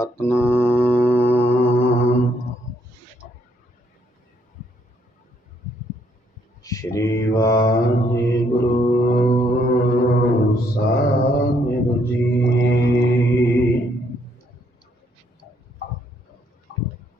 ਸਤਨਾਮ। ਸ਼੍ਰੀ ਵਾਹਿਗੁਰੂ ਸਾਹਿਬ ਜੀ।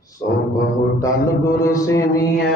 ਸੋ ਬਹੁ ਤਲ ਗੁਰ ਸੇਵੀਐ।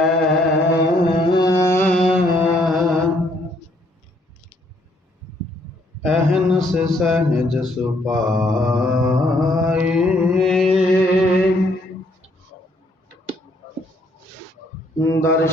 ਅਹਨਸ ਸਹਿਜ ਸੁਪਾਏ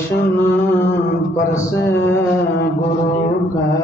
ਦਰਸ਼ਨ ਪਰਸ ਗੁਰੂ ਕੈ।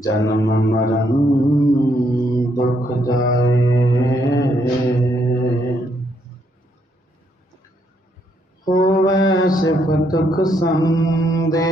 ਜਨਮ ਮਰਨ ਦੁਖ ਜਾਏ। ਹੋਵੇ ਸਿਫਤ ਖਸੰਦੇ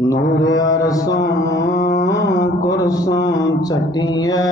ਨੂਰ ਅਰਸੋਂ ਕੁਰਸੋਂ ਚਟੀਐ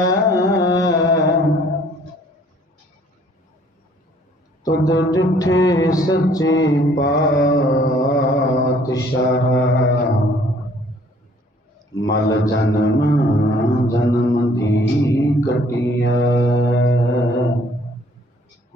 ਤੁਧ ਡਿਠੇ ਸੱਚੇ ਪਾਤਸ਼ਾਹ। ਮਲ ਜਨਮ ਜਨਮ ਦੀ ਕਟਿਆ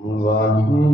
ਵਾਹਿਗੁਰੂ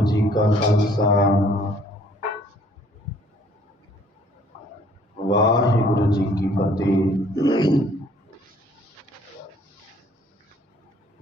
ਵਾਹਿਗੁਰੂ ਜੀ ਕਾ ਖਾਲਸਾ। ਵਾਹਿਗੁਰੂ ਜੀ ਕੀ ਫਤਿਹ।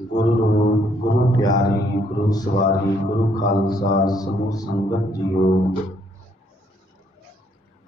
ਗੁਰੂ ਰੂਪ, ਗੁਰੂ ਪਿਆਰੀ, ਗੁਰੂ ਸਵਾਰੀ, ਗੁਰੂ ਖਾਲਸਾ, ਸਮੂਹ ਸੰਗਤ ਜੀਓ।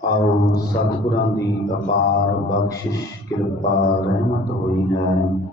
ਆਓ ਸਤਿਗੁਰਾਂ ਦੀ ਅਪਾਰ ਬਖਸ਼ਿਸ਼, ਕਿਰਪਾ, ਰਹਿਮਤ ਹੋਈ ਹੈ।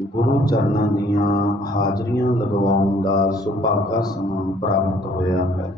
ਗੁਰੂ ਚਰਨਾਂ ਦੀਆਂ ਹਾਜ਼ਰੀਆਂ ਲਗਵਾਉਣ ਦਾ ਸੁਭਾਗਾ ਸਮਾਂ ਪ੍ਰਾਪਤ ਹੋਇਆ ਹੈ।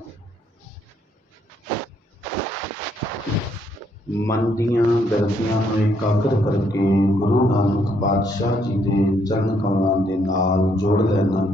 ਮਨ ਦੀਆਂ ਦਰਦੀਆਂ ਨੂੰ ਇਕਾਗਰ ਕਰਕੇ ਗੁਰੂ ਨਾਨਕ ਪਾਤਸ਼ਾਹ ਜੀ ਦੇ ਚਰਨ ਕਮਲਾਂ ਦੇ ਨਾਲ ਜੋੜ ਲੈਣਾ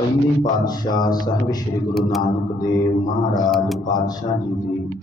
ਪਹਿਲੇ ਪਾਤਸ਼ਾਹ ਸਾਹਿਬ ਸ੍ਰੀ ਗੁਰੂ ਨਾਨਕ ਦੇਵ ਮਹਾਰਾਜ ਪਾਤਸ਼ਾਹ ਜੀ ਦੀ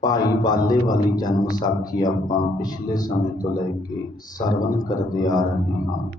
ਭਾਈ ਬਾਲੇ ਵਾਲੀ ਜਨਮ ਸਾਖੀ ਆਪਾਂ ਪਿਛਲੇ ਸਮੇਂ ਤੋਂ ਲੈ ਕੇ ਸਰਵਨ ਕਰਦੇ ਆ ਰਹੇ ਹਾਂ।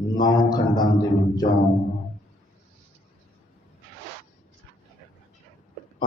ਨੌ ਖੰਡਾਂ ਦੇ ਵਿੱਚੋਂ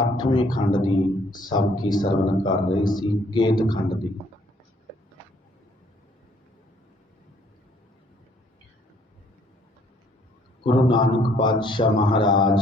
ਅੱਠਵੇਂ ਖੰਡ ਦੀ ਸਾਖੀ ਸਰਵਨ ਕਰ ਰਹੀ ਸੀ ਕੇਤ ਖੰਡ ਦੀ। ਗੁਰੂ ਨਾਨਕ ਪਾਤਸ਼ਾਹ ਮਹਾਰਾਜ।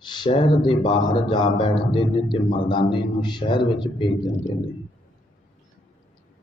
ਸ਼ਹਿਰ ਦੇ ਬਾਹਰ ਜਾ ਬੈਠਦੇ ਨੇ ਤੇ ਮਰਦਾਨੇ ਨੂੰ ਸ਼ਹਿਰ ਵਿੱਚ ਭੇਜ ਦਿੰਦੇ ਨੇ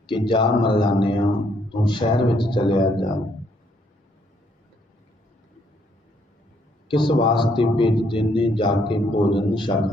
ਕਿ ਜਾ ਮਰਦਾਨਿਆਂ, ਤੂੰ ਸ਼ਹਿਰ ਵਿੱਚ ਚਲਿਆ ਜਾ। ਕਿਸ ਵਾਸਤੇ ਭੇਜਦੇ ਨੇ? ਜਾ ਕੇ ਭੋਜਨ ਛਕ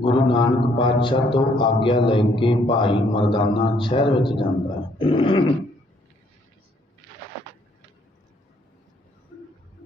ਗੁਰੂ ਨਾਨਕ ਪਾਤਸ਼ਾਹ ਤੋਂ ਆਗਿਆ ਲੈ ਕੇ ਭਾਈ ਮਰਦਾਨਾ ਸ਼ਹਿਰ ਵਿੱਚ ਜਾਂਦਾ ਹੈ।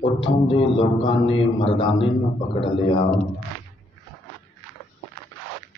ਉੱਥੋਂ ਦੇ ਲੋਕਾਂ ਨੇ ਮਰਦਾਨੇ ਨੂੰ ਪਕੜ ਲਿਆ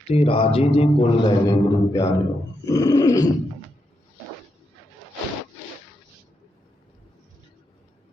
ਤੇ ਰਾਜੇ ਦੇ ਕੋਲ ਲੈ ਗਏ ਗੁਰੂ ਪਿਆਰਿਓ।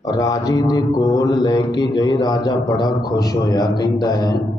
ਰਾਜੇ ਦੇ ਕੋਲ ਲੈ ਕੇ ਗਏ, ਰਾਜਾ ਬੜਾ ਖੁਸ਼ ਹੋਇਆ, ਕਹਿੰਦਾ ਹੈ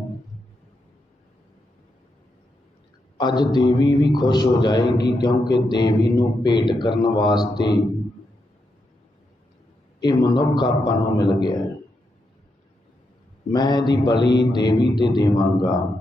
ਅੱਜ ਦੇਵੀ ਵੀ ਖੁਸ਼ ਹੋ ਜਾਏਗੀ ਕਿਉਂਕਿ ਦੇਵੀ ਨੂੰ ਭੇਟ ਕਰਨ ਵਾਸਤੇ ਇਹ ਮਨੁੱਖ ਆਪਾਂ ਨੂੰ ਮਿਲ ਗਿਆ ਹੈ। ਮੈਂ ਇਹਦੀ ਬਲੀ ਦੇਵੀ ਤੇ ਦੇਵਾਂਗਾ।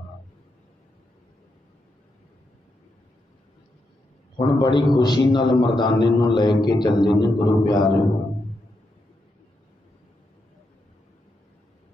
ਹੁਣ ਬੜੀ ਖੁਸ਼ੀ ਨਾਲ ਮਰਦਾਨੇ ਨੂੰ ਲੈ ਕੇ ਚੱਲਦੇ ਨੇ ਗੁਰੂ ਪਿਆਰਿਓ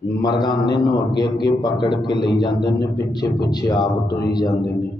ਮਰਦਾਨੇ ਨੂੰ ਅੱਗੇ ਅੱਗੇ ਪਕੜ ਕੇ ਲਈ ਜਾਂਦੇ ਨੇ ਪਿੱਛੇ ਪਿੱਛੇ ਆਪ ਤੁਰੀ ਜਾਂਦੇ ਨੇ।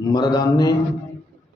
ਮਰਦਾਨੇ,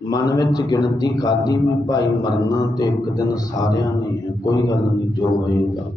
ਮਨ ਵਿੱਚ ਗਿਣਤੀ ਖਾਦੀ ਵੀ ਭਾਈ ਮਰਨਾ ਤੇ ਇੱਕ ਦਿਨ ਸਾਰਿਆਂ ਨੇ ਹੈ ਕੋਈ ਗੱਲ ਨਹੀਂ, ਜੋ ਹੋਏਗਾ।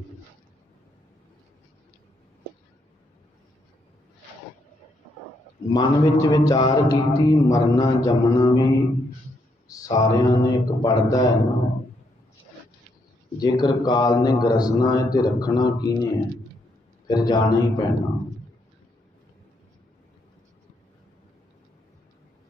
ਮਨ ਵਿੱਚ ਵਿਚਾਰ ਕੀਤੀ, ਮਰਨਾ ਜੰਮਣਾ ਵੀ ਸਾਰਿਆਂ ਨੇ, ਇੱਕ ਪੜਦਾ ਹੈ ਨਾ। ਜੇਕਰ ਕਾਲ ਨੇ ਗਰਸਣਾ ਹੈ ਤੇ ਰੱਖਣਾ ਕਿਹਨੇ ਹੈ? ਫਿਰ ਜਾਣਾ ਹੀ ਪੈਣਾ।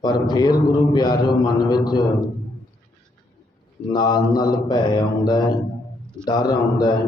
ਪਰ ਫੇਰ ਗੁਰੂ ਪਿਆਰਿਓ ਮਨ ਵਿੱਚ ਨਾਲ ਨਾਲ ਭੈ ਆਉਂਦਾ ਹੈ, ਡਰ ਆਉਂਦਾ ਹੈ।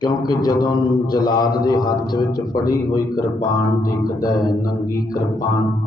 ਕਿਉਂਕਿ ਜਦੋਂ ਜਲਾਦ ਦੇ ਹੱਥ ਵਿੱਚ ਫੜੀ ਹੋਈ ਕਿਰਪਾਨ ਦੇਖਦਾ ਹੈ, ਨੰਗੀ ਕਿਰਪਾਨ,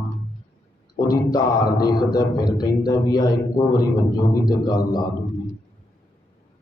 ਉਹਦੀ ਧਾਰ ਦੇਖਦਾ ਫਿਰ ਕਹਿੰਦਾ ਵੀ ਆ ਇੱਕੋ ਵਾਰੀ ਵੱਜੂਗੀ ਤੇ ਗੱਲ ਲਾ ਦੂਗੀ।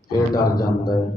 ਫਿਰ ਡਰ ਜਾਂਦਾ ਹੈ।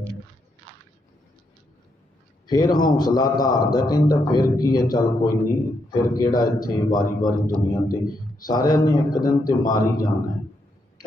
ਫਿਰ ਹੌਸਲਾ ਧਾਰਦਾ ਕਹਿੰਦਾ, ਫਿਰ ਕੀ ਹੈ? ਚੱਲ ਕੋਈ ਨਹੀਂ ਫਿਰ ਕਿਹੜਾ ਇੱਥੇ ਵਾਰੀ ਵਾਰੀ ਦੁਨੀਆ ਤੇ ਸਾਰਿਆਂ ਨੇ ਇੱਕ ਦਿਨ ਤੇ ਮਾਰੀ ਜਾਣਾ ਹੈ।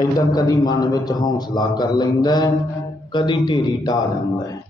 ਏਦਾਂ ਕਦੀ ਮਨ ਵਿੱਚ ਹੌਸਲਾ ਕਰ ਲੈਂਦਾ ਹੈ, ਕਦੀ ਢੇਰੀ ਢਾ ਜਾਂਦਾ ਹੈ।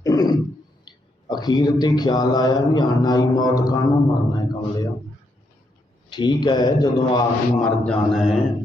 ਅਖੀਰ ਤੇ ਖਿਆਲ ਆਇਆ ਵੀ ਆਣ ਆਈ ਮੌਤ ਕਾਹਨੂੰ ਮਰਨਾ ਹੈ ਕਮਲਿਆ। ਠੀਕ ਹੈ, ਜਦੋਂ ਆਪ ਹੀ ਮਰ ਜਾਣਾ ਹੈ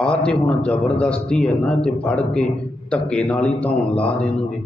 ਆ ਤੇ ਹੁਣ ਜ਼ਬਰਦਸਤੀ ਹੈ ਨਾ, ਤੇ ਫੜ ਕੇ ਧੱਕੇ ਨਾਲ ਹੀ ਧੌਣ ਲਾ ਦੇਣਗੇ।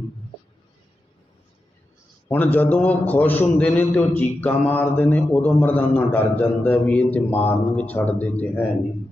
ਹੁਣ ਜਦੋਂ ਉਹ ਖੁਸ਼ ਹੁੰਦੇ ਨੇ ਤੇ ਉਹ ਚੀਕਾਂ ਮਾਰਦੇ ਨੇ, ਉਦੋਂ ਮਰਦਾਨਾ ਡਰ ਜਾਂਦਾ ਵੀ ਇਹ ਤੇ ਮਾਰਨਗੇ ਛੱਡਦੇ ਤੇ ਹੈ ਨਹੀਂ।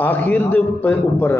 ਆਖਿਰ ਦੇ ਉੱਪਰ ਉੱਪਰ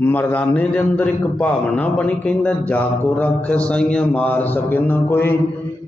ਮਰਦਾਨੇ ਦੇ ਅੰਦਰ ਇੱਕ ਭਾਵਨਾ ਬਣੀ, ਕਹਿੰਦਾ, ਜਾ ਕੋ ਰੱਖੇ ਸਾਈਆਂ, ਮਾਰ ਸਕੇ ਨਾ ਕੋਈ।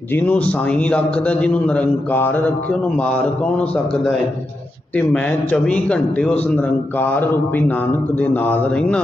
ਜਿਹਨੂੰ ਸਾਈਂ ਰੱਖਦਾ, ਜਿਹਨੂੰ ਨਿਰੰਕਾਰ ਰੱਖੇ, ਉਹਨੂੰ ਮਾਰ ਕੌਣ ਸਕਦਾ ਹੈ ਤੇ ਮੈਂ 24 ਘੰਟੇ ਉਸ ਨਿਰੰਕਾਰ ਰੂਪੀ ਨਾਨਕ ਦੇ ਨਾਲ ਰਹਿਣਾ।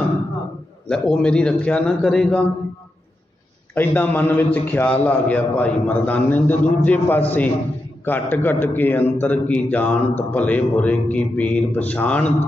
ਲੈ, ਉਹ ਮੇਰੀ ਰੱਖਿਆ ਨਾ ਕਰੇਗਾ। ਐਦਾਂ ਮਨ ਵਿੱਚ ਖਿਆਲ ਆ ਗਿਆ ਭਾਈ ਮਰਦਾਨੇ ਦੇ ਦੂਜੇ ਪਾਸੇ। ਘਟ ਘਟ ਕੇ ਅੰਤਰ ਕੀ ਜਾਣਤ, ਭਲੇ ਬੁਰੇ ਕੀ ਪੀਰ ਪਛਾਣਤ।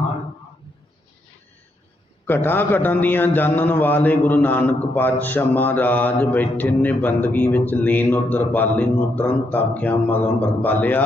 ਘਟਾ ਘਟਾਂ ਦੀਆਂ ਜਾਣਨ ਵਾਲੇ ਗੁਰੂ ਨਾਨਕ ਪਾਤਸ਼ਾਹ ਮਹਾਰਾਜ ਬੈਠੇ ਨੇ ਬੰਦਗੀ ਵਿੱਚ, ਲੀਨ ਉਦਰ ਬਾਲੇ ਨੂੰ ਤੁਰੰਤ ਆਖਿਆ ਮਗਮ ਬਰਬਾਲਿਆ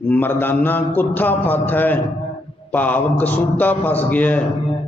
ਮਰਦਾਨਾ ਕੁੱਥਾ ਫੱਥ ਹੈ, ਭਾਵ ਕਸੂਤਾ ਫਸ ਗਿਆ ਹੈ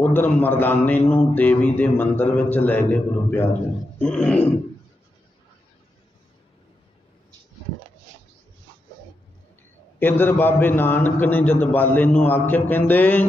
ਉਧਰ ਮਰਦਾਨੇ ਨੂੰ ਦੇਵੀ ਦੇ ਮੰਦਰ ਵਿੱਚ ਲੈ ਗਏ ਗੁਰੂ ਪਿਆਰੇ ਇਧਰ ਬਾਬੇ ਨਾਨਕ ਨੇ ਜਦ ਬਾਲੇ ਨੂੰ ਆਖਿਆ, ਕਹਿੰਦੇ,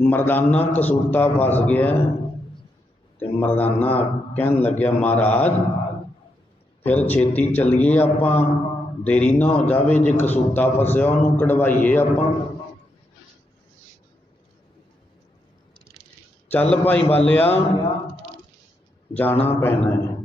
ਮਰਦਾਨਾ ਕਸੂਤਾ ਫਸ ਗਿਆ। ਤੇ ਮਰਦਾਨਾ ਕਹਿਣ ਲੱਗਿਆ, ਮਹਾਰਾਜ, ਫਿਰ ਛੇਤੀ ਚੱਲੀਏ ਆਪਾਂ, ਦੇਰੀ ਨਾ ਹੋ ਜਾਵੇ, ਜੇ ਕਸੂਤਾ ਫਸਿਆ, ਉਹਨੂੰ ਕਢਵਾਈਏ ਆਪਾਂ। ਚੱਲ ਭਾਈ ਬਾਲਿਆ ਜਾਣਾ ਪੈਣਾ ਹੈ।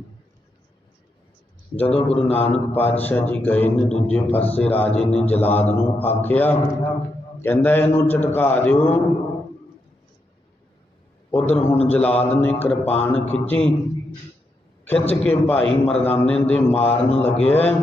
ਜਦੋਂ ਗੁਰੂ ਨਾਨਕ ਪਾਤਸ਼ਾਹ ਜੀ ਗਏ ਨੇ, ਦੂਜੇ ਪਾਸੇ ਰਾਜੇ ਨੇ ਜਲਾਦ ਨੂੰ ਆਖਿਆ, ਕਹਿੰਦਾ ਇਹਨੂੰ ਝਟਕਾ ਦਿਓ। ਉਧਰ ਹੁਣ ਜਲਾਦ ਨੇ ਕਿਰਪਾਨ ਖਿੱਚੀ। ਖਿੱਚ ਕੇ ਭਾਈ ਮਰਦਾਨੇ ਦੇ ਮਾਰਨ ਲੱਗਿਆ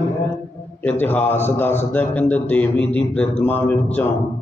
ਇਤਿਹਾਸ ਦੱਸਦਾ ਕਹਿੰਦੇ ਦੇਵੀ ਦੀ ਪ੍ਰਤਿਮਾ ਵਿੱਚੋਂ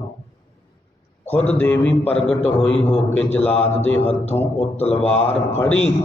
ਖੁਦ ਦੇਵੀ ਪ੍ਰਗਟ ਹੋਈ ਹੋ ਕੇ ਜਲਾਦ ਦੇ ਹੱਥੋਂ ਉਹ ਤਲਵਾਰ ਫੜੀ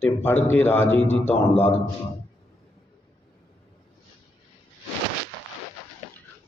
ਤੇ ਫੜ ਕੇ ਰਾਜੇ ਦੀ ਧੌਣ ਲਾ ਦਿੱਤੀ।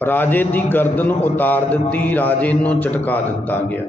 ਰਾਜੇ ਦੀ ਗਰਦਨ ਉਤਾਰ ਦਿੱਤੀ, ਰਾਜੇ ਨੂੰ ਚਟਕਾ ਦਿੱਤਾ ਗਿਆ।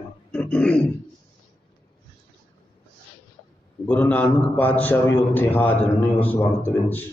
ਗੁਰੂ ਨਾਨਕ ਪਾਤਸ਼ਾਹ ਵੀ ਉੱਥੇ ਹਾਜ਼ਰ ਨੇ ਉਸ ਵਕਤ ਵਿੱਚ।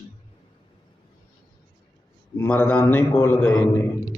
ਮਰਦਾਨੇ ਕੋਲ ਗਏ ਨੇ।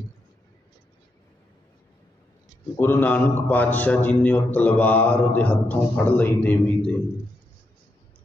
ਗੁਰੂ ਨਾਨਕ ਪਾਤਸ਼ਾਹ ਜੀ ਨੇ ਉਹ ਤਲਵਾਰ ਉਹਦੇ ਹੱਥੋਂ ਫੜ ਲਈ ਦੇਵੀ ਦੇ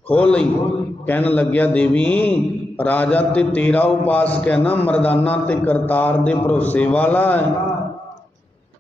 ਖੋਲ ਲਈ, ਕਹਿਣ ਲੱਗਿਆ, ਦੇਵੀ, ਰਾਜਾ ਤੇ ਤੇਰਾ ਉਪਾਸਕ ਹੈ ਨਾ ਮਰਦਾਨਾ ਤੇ ਕਰਤਾਰ ਦੇ ਭਰੋਸੇ ਵਾਲਾ ਹੈ।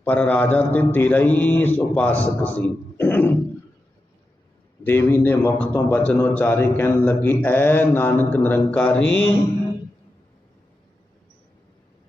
ਪਰ ਰਾਜਾ ਤੇ ਤੇਰਾ ਹੀ ਉਪਾਸਕ ਸੀ। ਦੇਵੀ ਨੇ ਮੁਖ ਤੋਂ ਬਚਨ ਉਚਾਰੇ ਕਹਿਣ ਲੱਗੀ, ਐ ਨਾਨਕ ਨਿਰੰਕਾਰੀ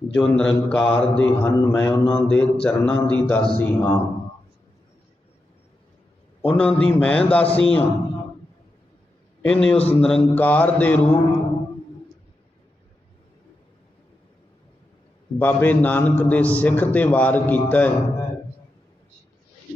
ਜੋ ਨਿਰੰਕਾਰ ਦੇ ਹਨ, ਮੈਂ ਉਹਨਾਂ ਦੇ ਚਰਨਾਂ ਦੀ ਦਾਸੀ ਹਾਂ। ਉਹਨਾਂ ਦੀ ਮੈਂ ਦਾਸੀ ਹਾਂ। ਇਹਨੇ ਉਸ ਨਿਰੰਕਾਰ ਦੇ ਰੂਪ ਬਾਬੇ ਨਾਨਕ ਦੇ ਸਿੱਖ ਤੇ ਵਾਰ ਕੀਤਾ ਹੈ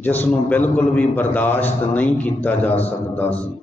ਜਿਸ ਨੂੰ ਬਿਲਕੁਲ ਵੀ ਬਰਦਾਸ਼ਤ ਨਹੀਂ ਕੀਤਾ ਜਾ ਸਕਦਾ ਸੀ।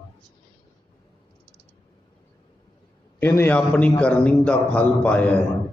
ਇਹਨੇ ਆਪਣੀ ਕਰਨੀ ਦਾ ਫਲ ਪਾਇਆ ਹੈ।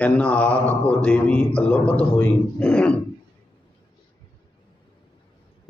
ਇੰਨਾ ਆਖ ਉਹ ਦੇਵੀ ਅਲੋਪਤ ਹੋਈ।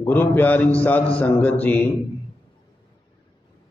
ਗੁਰੂ ਪਿਆਰੀ ਸਾਧ ਸੰਗਤ ਜੀ,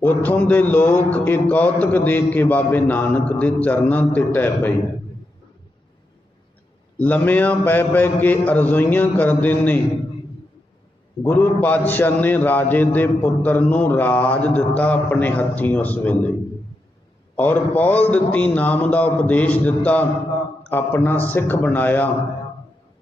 ਉਥੋਂ ਦੇ ਲੋਕ ਇਹ ਕੌਤਕ ਦੇਖ ਕੇ ਬਾਬੇ ਨਾਨਕ ਦੇ ਚਰਨਾਂ ਤੇ ਟਹਿ ਪਏ। ਲੰਮਿਆਂ ਪੈ ਪੈ ਕੇ ਅਰਜ਼ੋਈਆਂ ਕਰਦੇ ਨੇ। ਗੁਰੂ ਪਾਤਸ਼ਾਹ ਨੇ ਰਾਜੇ ਦੇ ਪੁੱਤਰ ਨੂੰ ਰਾਜ ਦਿੱਤਾ ਆਪਣੇ ਹੱਥੀਂ ਉਸ ਵੇਲੇ। ਔਰ ਪੌਲ ਦਿੱਤੀ ਨਾਮ ਦਾ ਉਪਦੇਸ਼ ਦਿੱਤਾ ਆਪਣਾ ਸਿੱਖ ਬਣਾਇਆ।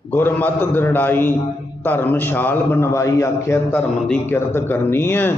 ਗੁਰਮਤ ਦਰੜਾਈ ਧਰਮਸ਼ਾਲ ਬਣਵਾਈ ਆਖਿਆ ਧਰਮ ਦੀ ਕਿਰਤ ਕਰਨੀ ਹੈ।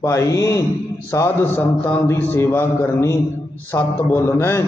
ਭਾਈ ਸਾਧ ਸੰਤਾਂ ਦੀ ਸੇਵਾ ਕਰਨੀ ਸਤ ਬੋਲਣਾ ਹੈ,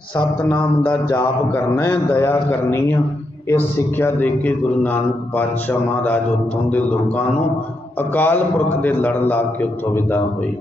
ਸਤਨਾਮ ਦਾ ਜਾਪ ਕਰਨਾ ਦਇਆ ਕਰਨੀ ਆ। ਇਹ ਸਿੱਖਿਆ ਦੇ ਕੇ ਗੁਰੂ ਨਾਨਕ ਪਾਤਸ਼ਾਹ ਮਹਾਰਾਜ ਉੱਥੋਂ ਦੇ ਲੋਕਾਂ ਨੂੰ ਅਕਾਲ ਪੁਰਖ ਦੇ ਲੜ ਲਾ ਕੇ ਉੱਥੋਂ ਵਿਦਾ ਹੋਏ।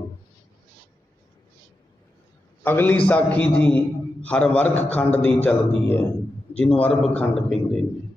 ਅਗਲੀ ਸਾਖੀ ਜੀ ਹਰ ਵਰਖ ਖੰਡ ਦੀ ਚੱਲਦੀ ਹੈ ਜਿਹਨੂੰ ਅਰਬ ਖੰਡ ਕਹਿੰਦੇ ਨੇ।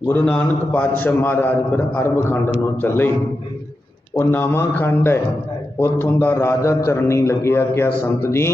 ਗੁਰੂ ਨਾਨਕ ਪਾਤਸ਼ਾਹ ਮਹਾਰਾਜ ਫਿਰ ਅਰਬ ਖੰਡ ਨੂੰ ਚੱਲੇ। ਉਹ ਨਾਵਾਂ ਖੰਡ ਹੈ, ਉੱਥੋਂ ਦਾ ਰਾਜਾ ਚਰਨੀ ਲੱਗਿਆ, ਕਿਹਾ, ਸੰਤ ਜੀ,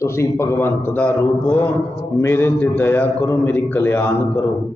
ਤੁਸੀਂ ਭਗਵੰਤ ਦਾ ਰੂਪ ਹੋ, ਮੇਰੇ ਤੇ ਦਇਆ ਕਰੋ, ਮੇਰੀ ਕਲਿਆਣ ਕਰੋ।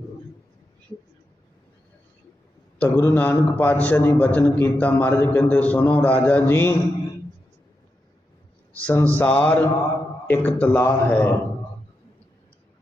ਤਾਂ ਗੁਰੂ ਨਾਨਕ ਪਾਤਸ਼ਾਹ ਜੀ ਬਚਨ ਕੀਤਾ, ਮਹਾਰਾਜ ਕਹਿੰਦੇ, ਸੁਣੋ ਰਾਜਾ ਜੀ ਸੰਸਾਰ ਇੱਕ ਤਲਾਹ ਹੈ।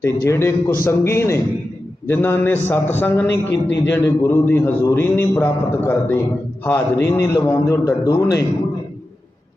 ਤੇ ਜਿਹੜੇ ਕੁਸੰਗੀ ਨੇ, ਜਿਨ੍ਹਾਂ ਨੇ ਸਤਸੰਗ ਨਹੀਂ ਕੀਤੀ, ਜਿਹੜੇ ਗੁਰੂ ਦੀ ਹਜ਼ੂਰੀ ਨਹੀਂ ਪ੍ਰਾਪਤ ਕਰਦੇ, ਹਾਜ਼ਰੀ ਨਹੀਂ ਲਵਾਉਂਦੇ, ਉਹ ਡੱਡੂ ਨੇ,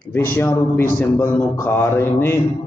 ਵਿਸ਼ਿਆਂ ਰੂਪੀ ਸਿੰਬਲ ਨੂੰ ਖਾ ਰਹੇ ਨੇ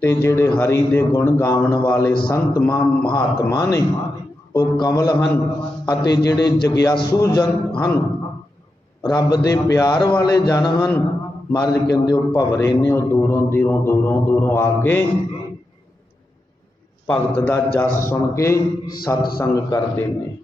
ਤੇ ਜਿਹੜੇ ਹਰੀ ਦੇ ਗੁਣ ਗਾਉਣ ਵਾਲੇ ਸੰਤ ਮਹਾ, ਮਹਾਤਮਾ ਨੇ, ਉਹ ਕਮਲ ਹਨ ਅਤੇ ਜਿਹੜੇ ਜਗਿਆਸੂ ਜਨ ਹਨ, ਰੱਬ ਦੇ ਪਿਆਰ ਵਾਲੇ ਜਨ ਹਨ ਮਹਾਰਾਜ ਕਹਿੰਦੇ ਉਹ ਭਵਰੇ ਨੇ, ਉਹ ਦੂਰੋਂ ਦੂਰੋਂ ਦੂਰੋਂ ਦੂਰੋਂ ਆ ਕੇ ਭਗਤ ਦਾ ਜਸ ਸੁਣ ਕੇ ਸਤ ਸੰਗ ਕਰਦੇ ਨੇ।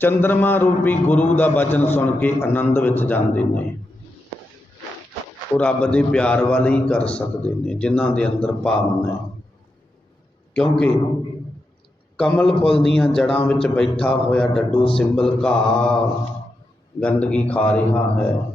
ਚੰਦਰਮਾ ਰੂਪੀ ਗੁਰੂ ਦਾ ਬਚਨ ਸੁਣ ਕੇ ਆਨੰਦ ਵਿੱਚ ਜਾਂਦੇ ਨੇ। ਉਹ ਰੱਬ ਦੇ ਪਿਆਰ ਵੱਲ ਹੀ ਕਰ ਸਕਦੇ ਨੇ, ਜਿਨ੍ਹਾਂ ਦੇ ਅੰਦਰ ਭਾਵਨਾ ਹੈ। ਕਿਉਂਕਿ ਕਮਲ ਫੁੱਲ ਦੀਆਂ ਜੜਾਂ ਵਿੱਚ ਬੈਠਾ ਹੋਇਆ ਡੱਡੂ ਸਿੰਬਲ ਘਾਹ ਗੰਦਗੀ ਖਾ ਰਿਹਾ ਹੈ।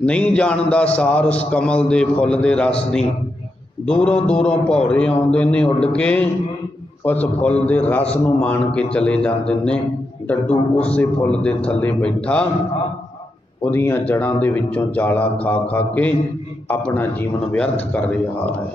ਨਹੀਂ ਜਾਣਦਾ ਸਾਰ ਉਸ ਕਮਲ ਦੇ ਫੁੱਲ ਦੇ ਰਸ ਦੀ। ਦੂਰੋਂ ਦੂਰੋਂ ਭੌਰੇ ਆਉਂਦੇ ਨੇ ਉੱਡ ਕੇ, ਉਸ ਫੁੱਲ ਦੇ ਰਸ ਨੂੰ ਮਾਣ ਕੇ ਚਲੇ ਜਾਂਦੇ ਨੇ। ਡੱਡੂ ਉਸੇ ਫੁੱਲ ਦੇ ਥੱਲੇ ਬੈਠਾ, ਉਹਦੀਆਂ ਜੜਾਂ ਦੇ ਵਿੱਚੋਂ ਜਾਲਾ ਖਾ ਖਾ ਕੇ ਆਪਣਾ ਜੀਵਨ ਵਿਅਰਥ ਕਰ ਰਿਹਾ ਹੈ।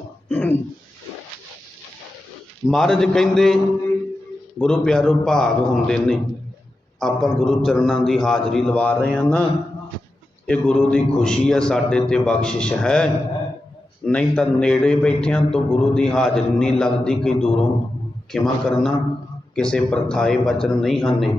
ਮਹਾਰਾਜ ਕਹਿੰਦੇ, ਗੁਰੂ ਪਿਆਰੋ ਭਾਗ ਹੁੰਦੇ ਨੇ। ਆਪਾਂ ਗੁਰੂ ਚਰਨਾਂ ਦੀ ਹਾਜ਼ਰੀ ਲਵਾ ਰਹੇ ਹਾਂ ਨਾ, ਇਹ ਗੁਰੂ ਦੀ ਖੁਸ਼ੀ ਹੈ, ਸਾਡੇ ਤੇ ਬਖਸ਼ਿਸ਼ ਹੈ। ਨਹੀਂ ਤਾਂ ਨੇੜੇ ਬੈਠਿਆਂ ਤੋਂ ਗੁਰੂ ਦੀ ਹਾਜ਼ਰੀ ਨਹੀਂ ਲੱਗਦੀ ਕਿ ਦੂਰੋਂ ਖਿਮਾ ਕਰਨਾ, ਕਿਸੇ ਪ੍ਰਥਾਏ ਬਚਨ ਨਹੀਂ ਹਨੇ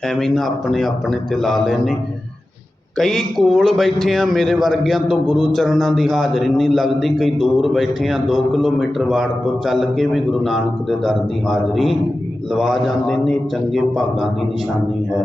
ਐਵੇਂ ਨਾ ਆਪਣੇ ਆਪਣੇ ਤੇ ਲਾ ਲੈਨੇ। ਕਈ ਕੋਲ ਬੈਠੇ ਆ ਮੇਰੇ ਵਰਗਿਆਂ ਤੋਂ ਗੁਰੂ ਚਰਨਾਂ ਦੀ ਹਾਜ਼ਰੀ ਨਹੀਂ ਲੱਗਦੀ, ਕਈ ਦੂਰ ਬੈਠੇ ਆ 2 ਕਿਲੋਮੀਟਰ ਵਾੜ ਤੋਂ ਚੱਲ ਕੇ ਵੀ ਗੁਰੂ ਨਾਨਕ ਦੇ ਦਰ ਦੀ ਹਾਜ਼ਰੀ ਲਵਾ ਜਾਂਦੇ ਨੇ, ਚੰਗੇ ਭਾਗਾਂ ਦੀ ਨਿਸ਼ਾਨੀ ਹੈ।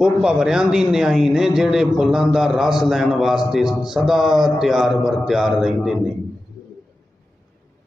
ਉਹ ਭਵਰਿਆਂ ਦੀ ਨਿਆਈ ਨੇ, ਜਿਹੜੇ ਫੁੱਲਾਂ ਦਾ ਰਸ ਲੈਣ ਵਾਸਤੇ ਸਦਾ ਤਿਆਰ ਬਰ ਤਿਆਰ ਰਹਿੰਦੇ ਨੇ।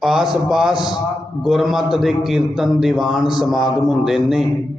ਆਸ-ਪਾਸ ਗੁਰਮਤ ਦੇ ਕੀਰਤਨ, ਦੀਵਾਨ ਸਮਾਗਮ ਹੁੰਦੇ ਨੇ।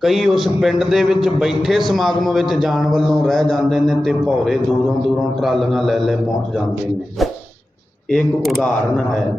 ਕਈ ਉਸ ਪਿੰਡ ਦੇ ਵਿੱਚ ਬੈਠੇ ਸਮਾਗਮ ਵਿੱਚ ਜਾਣ ਵੱਲੋਂ ਰਹਿ ਜਾਂਦੇ ਨੇ ਤੇ ਭੌਰੇ ਦੂਰੋਂ ਦੂਰੋਂ ਟਰਾਲੀਆਂ ਲੈ ਲੈ ਪਹੁੰਚ ਜਾਂਦੇ ਨੇ। ਇੱਕ ਉਦਾਹਰਨ ਹੈ।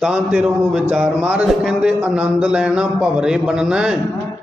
ਤਾਂ ਤੇਰੋਂ ਉਹ ਵਿਚਾਰ ਮਹਾਰਾਜ ਕਹਿੰਦੇ, ਆਨੰਦ ਲੈਣਾ, ਭਵਰੇ ਬਣਨਾ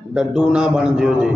ਡੱਡੂ ਨਾ ਬਣ ਜਿਓ ਜੀ।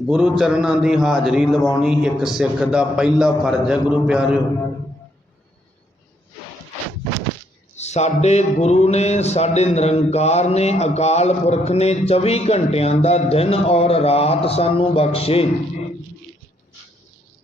ਗੁਰੂ ਚਰਨਾਂ ਦੀ ਹਾਜ਼ਰੀ ਲਵਾਉਣੀ ਇੱਕ ਸਿੱਖ ਦਾ ਪਹਿਲਾ ਫਰਜ਼ ਹੈ, ਗੁਰੂ ਪਿਆਰਿਓ। ਸਾਡੇ ਗੁਰੂ ਨੇ, ਸਾਡੇ ਨਿਰੰਕਾਰ ਨੇ, ਅਕਾਲ ਪੁਰਖ ਨੇ 24 ਘੰਟਿਆਂ ਦਾ ਦਿਨ ਔਰ ਰਾਤ ਸਾਨੂੰ ਬਖਸ਼ੇ।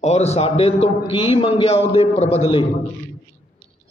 ਔਰ ਸਾਡੇ ਤੋਂ ਕੀ ਮੰਗਿਆ ਉਹਦੇ ਪ੍ਰਬਦਲੇ?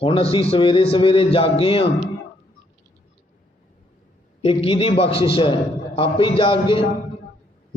ਹੁਣ ਅਸੀਂ ਸਵੇਰੇ ਸਵੇਰੇ ਜਾਗੇ ਆ ਇਹ ਕਿਹਦੀ ਬਖਸ਼ਿਸ਼ ਹੈ? ਆਪੇ ਹੀ ਜਾਗ। ਗਏ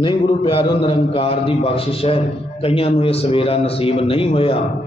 ਨਹੀਂ ਗੁਰੂ ਪਿਆਰੋ, ਨਿਰੰਕਾਰ ਦੀ ਬਖਸ਼ਿਸ਼ ਹੈ। ਕਈਆਂ ਨੂੰ ਇਹ ਸਵੇਰਾ ਨਸੀਬ ਨਹੀਂ ਹੋਇਆ।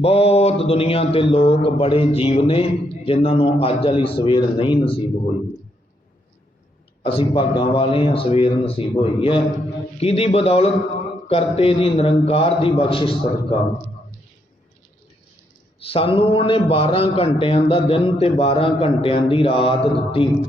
ਬਹੁਤ ਦੁਨੀਆ ਤੇ ਲੋਕ ਬੜੇ ਜੀਵ ਨੇ, ਜਿਨ੍ਹਾਂ ਨੂੰ ਅੱਜ ਵਾਲੀ ਸਵੇਰ ਨਹੀਂ ਨਸੀਬ ਹੋਈ। ਅਸੀਂ ਭਾਗਾਂ ਵਾਲੇ ਹਾਂ, ਸਵੇਰ ਨਸੀਬ ਹੋਈ ਹੈ। ਕਿਹਦੀ ਬਦੌਲਤ? ਕਰਤੇ ਦੀ ਨਿਰੰਕਾਰ ਦੀ ਬਖਸ਼ਿਸ਼ ਸਦਕਾ ਸਾਨੂੰ ਉਹਨੇ 12 ਘੰਟਿਆਂ ਦਾ ਦਿਨ ਤੇ 12 ਘੰਟਿਆਂ ਦੀ ਰਾਤ ਦਿੱਤੀ।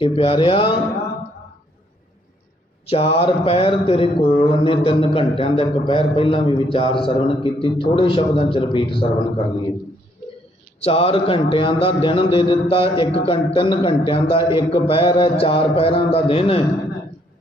ਕਿ ਪਿਆਰਿਆ, ਚਾਰ ਪੈਰ ਤੇਰੇ ਕੋਲ ਨੇ, ਤਿੰਨ ਘੰਟਿਆਂ ਦਾ ਇੱਕ ਪੈਰ ਪਹਿਲਾਂ ਵੀ ਵਿਚਾਰ ਸਰਵਣ ਕੀਤੀ ਥੋੜੇ ਸ਼ਬਦਾਂ ਚ ਰਿਪੀਟ ਸਰਵਣ ਕਰ ਲਈਏ। ਚਾਰ ਘੰਟਿਆਂ ਦਾ ਦਿਨ ਦੇ ਦਿੱਤਾ, ਇੱਕ ਘੰਟੇ ਤਿੰਨ ਘੰਟਿਆਂ ਦਾ ਇੱਕ ਪੈਰ ਹੈ, ਚਾਰ ਪੈਰਾਂ ਦਾ ਦਿਨ ਹੈ।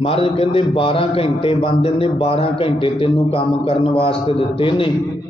ਮਹਾਰਾਜ ਕਹਿੰਦੇ 12 ਘੰਟੇ ਬੰਦੇ ਨੇ 12 ਘੰਟੇ ਤੈਨੂੰ ਕੰਮ ਕਰਨ ਵਾਸਤੇ ਦਿੱਤੇ ਨੇ।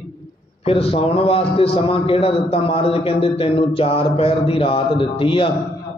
ਫਿਰ ਸੌਣ ਵਾਸਤੇ ਸਮਾਂ ਕਿਹੜਾ ਦਿੱਤਾ? ਮਹਾਰਾਜ ਕਹਿੰਦੇ ਤੈਨੂੰ ਚਾਰ ਪੈਰ ਦੀ ਰਾਤ ਦਿੱਤੀ ਆ,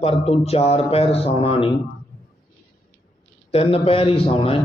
ਪਰ ਤੂੰ ਚਾਰ ਪੈਰ ਸੌਣਾ ਨਹੀਂ। ਤਿੰਨ ਪੈਰ ਹੀ ਸੌਣਾ ਹੈ।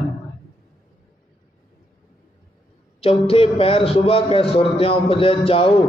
ਚੌਥੇ ਪੈਰ ਸੁਬਾ ਕੈ ਸੁਰਤਿਆਂ ਉਪਜੈ ਚਾਓ।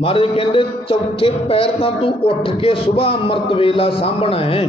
ਮਹਾਰਾਜ ਕਹਿੰਦੇ ਚੌਥੇ ਪੈਰ ਤਾਂ ਤੂੰ ਉੱਠ ਕੇ ਸੁਬਾ ਅੰਮ੍ਰਿਤ ਵੇਲਾ ਸਾਂਭਣਾ ਹੈ।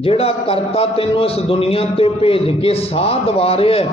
ਜਿਹੜਾ ਕਰਤਾ ਤੈਨੂੰ ਇਸ ਦੁਨੀਆ ਤੇ ਭੇਜ ਕੇ ਸਾਹ ਦਵਾ ਰਿਹਾ ਹੈ,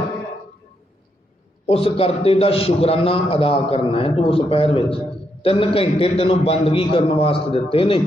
ਉਸ ਕਰਤੇ ਦਾ ਸ਼ੁਕਰਾਨਾ ਅਦਾ ਕਰਨਾ ਹੈ ਤੂੰ ਉਸ ਪੈਰ ਵਿੱਚ। ਤਿੰਨ ਘੰਟੇ ਤੈਨੂੰ ਬੰਦਗੀ ਕਰਨ ਵਾਸਤੇ ਦਿੱਤੇ ਨੇ।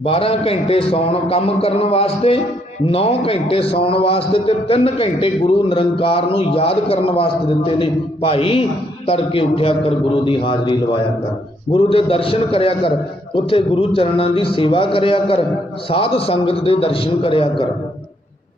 12 ਘੰਟੇ ਸੌਣ ਕੰਮ ਕਰਨ ਵਾਸਤੇ 9 ਘੰਟੇ ਸੌਣ ਵਾਸਤੇ ਤੇ 3 ਘੰਟੇ ਗੁਰੂ ਨਿਰੰਕਾਰ ਨੂੰ ਯਾਦ ਕਰਨ ਵਾਸਤੇ ਦਿੱਤੇ ਨੇ। ਭਾਈ, ਤੜਕੇ ਉੱਠਿਆ ਕਰ, ਗੁਰੂ ਦੀ ਹਾਜ਼ਰੀ ਲਵਾਇਆ ਕਰ। ਗੁਰੂ ਦੇ ਦਰਸ਼ਨ ਕਰਿਆ ਕਰ। ਉੱਥੇ ਗੁਰੂ ਚਰਨਾਂ ਦੀ ਸੇਵਾ ਕਰਿਆ ਕਰ, ਸਾਧ ਸੰਗਤ ਦੇ ਦਰਸ਼ਨ ਕਰਿਆ ਕਰ।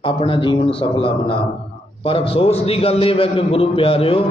ਆਪਣਾ ਜੀਵਨ ਸਫਲਾ ਬਣਾ। ਪਰ ਅਫਸੋਸ ਦੀ ਗੱਲ ਇਹ ਹੈ ਕਿ ਗੁਰੂ ਪਿਆਰਿਓ,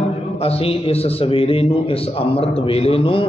ਅਸੀਂ ਇਸ ਸਵੇਰੇ ਨੂੰ, ਇਸ ਅੰਮ੍ਰਿਤ ਵੇਲੇ ਨੂੰ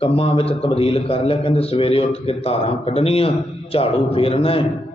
ਕੰਮਾਂ ਵਿੱਚ ਤਬਦੀਲ ਕਰ ਲਿਆ। ਕਹਿੰਦੇ ਸਵੇਰੇ ਉੱਠ ਕੇ ਧਾਰਾਂ ਕੱਢਣੀਆਂ, ਝਾੜੂ ਫੇਰਨਾ ਹੈ।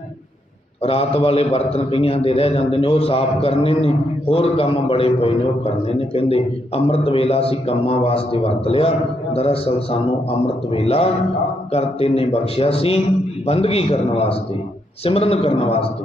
ਰਾਤ ਵਾਲੇ ਬਰਤਨ ਕਈਆਂ ਦੇ ਰਹਿ ਜਾਂਦੇ ਨੇ, ਉਹ ਸਾਫ਼ ਕਰਨੇ ਨੇ, ਹੋਰ ਕੰਮ ਬੜੇ ਪਏ ਨੇ, ਉਹ ਕਰਨੇ ਨੇ, ਕਹਿੰਦੇ ਅੰਮ੍ਰਿਤ ਵੇਲਾ ਅਸੀਂ ਕੰਮਾਂ ਵਾਸਤੇ ਵਰਤ ਲਿਆ। ਦਰਅਸਲ ਸਾਨੂੰ ਅੰਮ੍ਰਿਤ ਵੇਲਾ ਕਰਤੇ ਨੇ, ਬਖਸ਼ਿਆ ਸੀ ਬੰਦਗੀ ਕਰਨ ਵਾਸਤੇ, ਸਿਮਰਨ ਕਰਨ ਵਾਸਤੇ।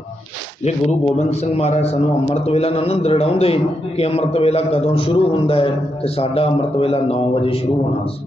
ਜੇ ਗੁਰੂ ਗੋਬਿੰਦ ਸਿੰਘ ਮਹਾਰਾਜ ਸਾਨੂੰ ਅੰਮ੍ਰਿਤ ਵੇਲਾ ਨਾਲ ਨਾ ਦਰੜਾਉਂਦੇ ਕਿ ਅੰਮ੍ਰਿਤ ਵੇਲਾ ਕਦੋਂ ਸ਼ੁਰੂ ਹੁੰਦਾ ਹੈ, ਤੇ ਸਾਡਾ ਅੰਮ੍ਰਿਤ ਵੇਲਾ 9 ਵਜੇ ਸ਼ੁਰੂ ਹੋਣਾ ਸੀ।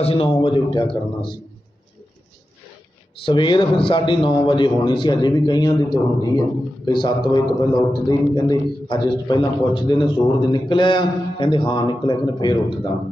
ਅਸੀਂ 9 ਵਜੇ ਉੱਠਿਆ ਕਰਨਾ ਸੀ। ਸਵੇਰ ਫਿਰ ਸਾਡੀ 9 ਵਜੇ ਹੋਣੀ ਸੀ ਅਜੇ ਵੀ ਕਈਆਂ ਦੀ ਤੇ ਹੁੰਦੀ ਹੈ ਕਈ 7 ਵਜੇ ਤੋਂ ਪਹਿਲਾਂ ਉੱਠਦੇ ਹੀ ਨਹੀਂ ਕਹਿੰਦੇ ਅੱਜ ਇਸ ਤੋਂ ਪਹਿਲਾਂ ਪੁੱਛਦੇ ਨੇ ਸੂਰਜ ਨਿਕਲਿਆ ਆ, ਕਹਿੰਦੇ ਹਾਂ ਨਿਕਲਿਆ, ਕਹਿੰਦੇ ਫੇਰ ਉੱਠਦਾ।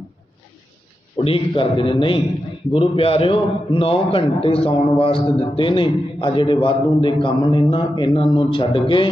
ਉਡੀਕ ਕਰਦੇ ਨੇ, ਨਹੀਂ, ਗੁਰੂ ਪਿਆਰਿਓ 9 ਘੰਟੇ ਸੌਣ ਵਾਸਤੇ ਦਿੱਤੇ ਨੇ। ਆ ਜਿਹੜੇ ਵਾਧੂ ਦੇ ਕੰਮ ਨੇ ਨਾ, ਇਹਨਾਂ ਨੂੰ ਛੱਡ ਕੇ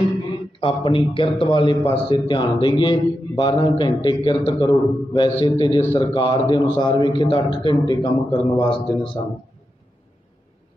ਆਪਣੀ ਕਿਰਤ ਵਾਲੇ ਪਾਸੇ ਧਿਆਨ ਦੇਈਏ। 12 ਘੰਟੇ ਕਿਰਤ ਕਰੋ। ਵੈਸੇ ਤੇ ਜੇ ਸਰਕਾਰ ਦੇ ਅਨੁਸਾਰ ਵੇਖੇ ਤਾਂ 8 ਘੰਟੇ ਕੰਮ ਕਰਨ ਵਾਸਤੇ ਨੇ ਸਾਨੂੰ।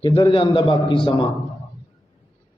ਕਿੱਧਰ ਜਾਂਦਾ ਬਾਕੀ ਸਮਾਂ?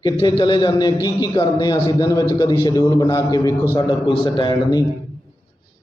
ਕਿੱਥੇ ਚਲੇ ਜਾਂਦੇ ਆ ਕੀ ਕੀ ਕਰਦੇ ਆ ਅਸੀਂ? ਦਿਨ ਵਿੱਚ ਕਦੀ ਸ਼ਡਿਊਲ ਬਣਾ ਕੇ ਵੇਖੋ, ਸਾਡਾ ਕੋਈ ਸਟੈਂਡ ਨਹੀਂ।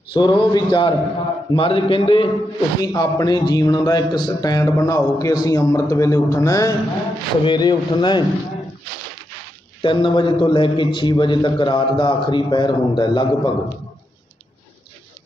ਸੋ ਰੋ ਵਿਚਾਰ। ਮਹਾਰਾਜ ਕਹਿੰਦੇ, ਤੁਸੀਂ ਆਪਣੇ ਜੀਵਨ ਦਾ ਇੱਕ ਸਟੈਂਡ ਬਣਾਓ ਕਿ ਅਸੀਂ ਅੰਮ੍ਰਿਤ ਵੇਲੇ ਉੱਠਣਾ ਹੈ, ਸਵੇਰੇ ਉੱਠਣਾ ਹੈ। 3 ਵਜੇ ਤੋਂ ਲੈ ਕੇ 6 ਵਜੇ ਤੱਕ ਰਾਤ ਦਾ ਆਖਰੀ ਪੈਰ ਹੁੰਦਾ ਲਗਭਗ।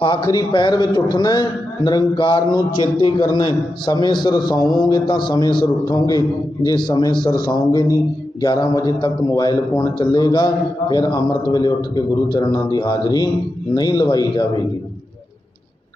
ਆਖਰੀ ਪੈਰ ਵਿੱਚ ਉੱਠਣਾ ਨਿਰੰਕਾਰ ਨੂੰ ਚੇਤੇ ਕਰਨਾ ਸਮੇਂ ਸਿਰ ਸੌਵੋਗੇ ਤਾਂ ਸਮੇਂ ਸਿਰ ਉੱਠੋਗੇ, ਜੇ ਸਮੇਂ ਸਿਰ ਸੌਵੋਗੇ ਨਹੀਂ 11 ਵਜੇ ਤੱਕ ਮੋਬਾਈਲ ਫੋਨ ਚੱਲੇਗਾ, ਫਿਰ ਅੰਮ੍ਰਿਤ ਵੇਲੇ ਉੱਠ ਕੇ ਗੁਰੂ ਚਰਨਾਂ ਦੀ ਹਾਜ਼ਰੀ ਨਹੀਂ ਲਵਾਈ ਜਾਵੇਗੀ।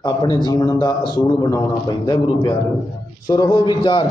ਆਪਣੇ ਜੀਵਨ ਦਾ ਅਸੂਲ ਬਣਾਉਣਾ ਪੈਂਦਾ ਗੁਰੂ ਪਿਆਰਿਓ ਸੋ ਰਹੋ ਵਿਚਾਰ।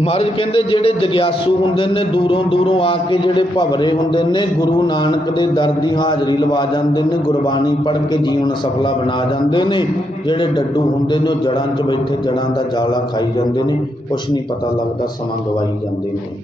ਮਹਾਰਾਜ ਕਹਿੰਦੇ ਜਿਹੜੇ ਜਗਿਆਸੂ ਹੁੰਦੇ ਨੇ, ਦੂਰੋਂ ਦੂਰੋਂ ਆ ਕੇ ਜਿਹੜੇ ਭਵਰੇ ਹੁੰਦੇ ਨੇ, ਗੁਰੂ ਨਾਨਕ ਦੇ ਦਰ ਦੀ ਹਾਜ਼ਰੀ ਲਵਾ ਜਾਂਦੇ ਨੇ, ਗੁਰਬਾਣੀ ਪੜ੍ਹ ਕੇ ਜੀਵਨ ਸਫਲਾ ਬਣਾ ਜਾਂਦੇ ਨੇ। ਜਿਹੜੇ ਡੱਡੂ ਹੁੰਦੇ ਨੇ, ਉਹ ਜੜਾਂ 'ਚ ਬੈਠੇ ਜੜਾਂ ਦਾ ਜਾਲਾ ਖਾਈ ਜਾਂਦੇ ਨੇ, ਕੁਛ ਨਹੀਂ ਪਤਾ ਲੱਗਦਾ, ਸਮਾਂ ਗਵਾਈ ਜਾਂਦੇ ਨੇ।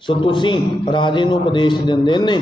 ਸੋ ਤੁਸੀਂ ਰਾਜੇ ਨੂੰ ਉਪਦੇਸ਼ ਦਿੰਦੇ ਨੇ,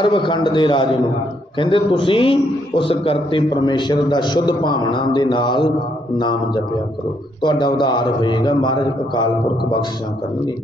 ਅਰਬਖੰਡ ਦੇ ਰਾਜੇ ਨੂੰ। ਕਹਿੰਦੇ ਤੁਸੀਂ ਉਸ ਕਰਤੇ ਪਰਮੇਸ਼ਰ ਦਾ ਸ਼ੁੱਧ ਭਾਵਨਾ ਦੇ ਨਾਲ ਨਾਮ ਜਪਿਆ ਕਰੋ। ਤੁਹਾਡਾ ਉਧਾਰ ਹੋਏਗਾ, ਮਹਾਰਾਜ ਅਕਾਲ ਪੁਰਖ ਬਖਸ਼ਿਸ਼ਾਂ ਕਰਨਗੇ।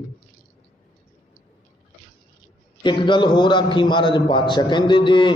ਇੱਕ ਗੱਲ ਹੋਰ ਆਖੀ ਮਹਾਰਾਜ ਪਾਤਸ਼ਾਹ, ਕਹਿੰਦੇ ਜੇ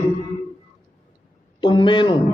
ਤੁਮੇ ਨੂੰ,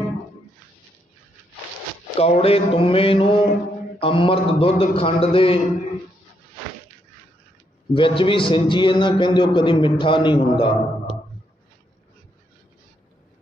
ਕੌੜੇ ਤੁਮੇ ਨੂੰ ਅੰਮ੍ਰਿਤ ਦੁੱਧ ਖੰਡ ਦੇ ਵਿੱਚ ਵੀ ਸਿੰਚੀਏ ਨਾ, ਕਹਿੰਦੇ ਉਹ ਕਦੀ ਮਿੱਠਾ ਨਹੀਂ ਹੁੰਦਾ।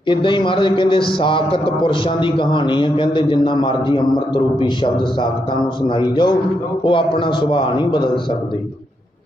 ਇਦਾਂ ਹੀ ਮਹਾਰਾਜ ਕਹਿੰਦੇ, ਸਾਖਤ ਪੁਰਸ਼ਾਂ ਦੀ ਕਹਾਣੀ ਹੈ। ਕਹਿੰਦੇ, ਜਿੰਨਾ ਮਰਜ਼ੀ ਅੰਮ੍ਰਿਤ ਰੂਪੀ ਸ਼ਬਦ ਸਾਖਤਾਂ ਨੂੰ ਸੁਣਾਈ ਜਾਓ, ਉਹ ਆਪਣਾ ਸੁਭਾਅ ਨਹੀਂ ਬਦਲ ਸਕਦੇ।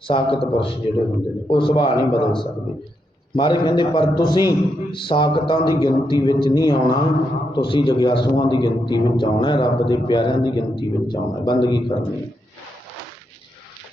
ਸਾਖਤ ਪੁਰਸ਼ ਜਿਹੜੇ ਹੁੰਦੇ ਨੇ, ਉਹ ਸੁਭਾਅ ਨਹੀਂ ਬਦਲ ਸਕਦੇ। ਮਹਾਰਾਜ ਕਹਿੰਦੇ, ਪਰ ਤੁਸੀਂ ਸਾਖਤਾਂ ਦੀ ਗਿਣਤੀ ਵਿੱਚ ਨਹੀਂ ਆਉਣਾ, ਤੁਸੀਂ ਜਗਿਆਸੂਆਂ ਦੀ ਗਿਣਤੀ ਵਿੱਚ ਆਉਣਾ ਰੱਬ ਦੇ ਪਿਆਰਿਆਂ ਦੀ ਗਿਣਤੀ ਵਿੱਚ ਆਉਣਾ ਬੰਦਗੀ ਕਰਨੀ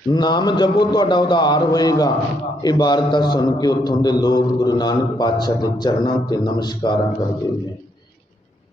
ਨਾਮ ਜਪੋ, ਤੁਹਾਡਾ ਉਧਾਰ ਹੋਏਗਾ। ਇਹ ਵਾਰਤਾ ਸੁਣ ਕੇ ਉੱਥੋਂ ਦੇ ਲੋਕ ਗੁਰੂ ਨਾਨਕ ਪਾਤਸ਼ਾਹ ਦੇ ਚਰਨਾਂ ਤੇ ਨਮਸਕਾਰਾਂ ਕਰਦੇ ਨੇ।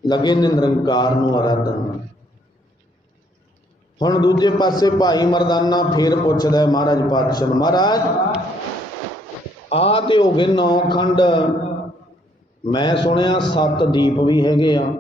ਲਗੇ ਨੇ ਨਿਰੰਕਾਰ ਨੂੰ ਆਰਾਧਨ। ਹੁਣ ਦੂਜੇ ਪਾਸੇ ਭਾਈ ਮਰਦਾਨਾ ਫੇਰ ਪੁੱਛਦਾ ਮਹਾਰਾਜ ਪਾਤਸ਼ਾਹ ਨੂੰ ਮਹਾਰਾਜ ਆ ਤੇ ਹੋ ਗਏ ਨੌ ਖੰਡ। ਮੈਂ ਸੁਣਿਆ ਸੱਤ ਦੀਪ ਵੀ ਹੈਗੇ ਆ।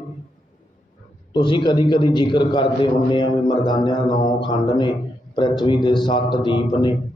ਤੁਸੀਂ ਕਦੀ ਕਦੀ ਜ਼ਿਕਰ ਕਰਦੇ ਹੁੰਦੇ ਆ ਵੀ ਮਰਦਾਨਿਆਂ ਨੌ ਖੰਡ ਨੇ। ਪ੍ਰithvi ਦੇ ਸੱਤ ਦੀਪ ਨੇ।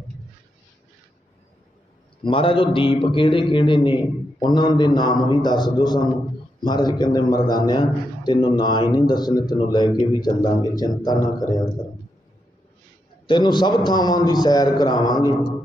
ਮਹਾਰਾਜ, ਉਹ ਦੀਪ ਕਿਹੜੇ ਕਿਹੜੇ ਨੇ, ਉਹਨਾਂ ਦੇ ਨਾਮ ਵੀ ਦੱਸ ਦਿਓ ਸਾਨੂੰ। ਮਹਾਰਾਜ ਕਹਿੰਦੇ, ਮਰਦਾਨਿਆ, ਤੈਨੂੰ ਨਾਂ ਹੀ ਨਹੀਂ ਦੱਸਣੇ, ਤੈਨੂੰ ਲੈ ਕੇ ਵੀ ਚੱਲਾਂਗੇ, ਚਿੰਤਾ ਨਾ ਕਰਿਆ ਕਰ। ਤੈਨੂੰ ਸਭ ਥਾਵਾਂ ਦੀ ਸੈਰ ਕਰਾਵਾਂਗੇ।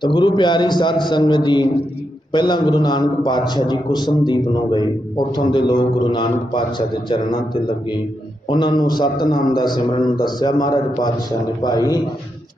ਤਾਂ ਗੁਰੂ ਪਿਆਰੀ ਸਾਧ ਸੰਗਤ ਜੀ, ਪਹਿਲਾਂ ਗੁਰੂ ਨਾਨਕ ਪਾਤਸ਼ਾਹ ਜੀ ਕੁਸਮਦੀਪ ਨੂੰ ਗਏ। ਉੱਥੋਂ ਦੇ ਲੋਕ ਗੁਰੂ ਨਾਨਕ ਪਾਤਸ਼ਾਹ ਦੇ ਚਰਨਾਂ ਤੇ ਲੱਗੇ। ਉਹਨਾਂ ਨੂੰ ਸਤਨਾਮ ਦਾ ਸਿਮਰਨ ਦੱਸਿਆ। ਮਹਾਰਾਜ ਪਾਤਸ਼ਾਹ ਨੇ, ਭਾਈ,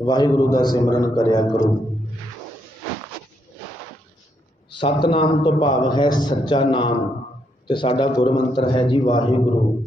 ਵਾਹਿਗੁਰੂ ਦਾ ਸਿਮਰਨ ਕਰਿਆ ਕਰੋ। ਸਤਨਾਮ ਤੋਂ ਭਾਵ ਹੈ ਸੱਚਾ ਨਾਮ ਤੇ ਸਾਡਾ ਗੁਰਮੰਤਰ ਹੈ ਜੀ ਵਾਹਿਗੁਰੂ।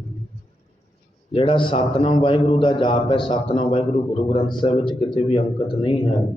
ਜਿਹੜਾ ਸਤਨਾਮ ਵਾਹਿਗੁਰੂ ਦਾ ਜਾਪ ਹੈ, ਸਤਨਾਮ ਵਾਹਿਗੁਰੂ ਗੁਰੂ ਗ੍ਰੰਥ ਸਾਹਿਬ ਵਿੱਚ ਕਿਤੇ ਵੀ ਅੰਕਿਤ ਨਹੀਂ ਹੈ।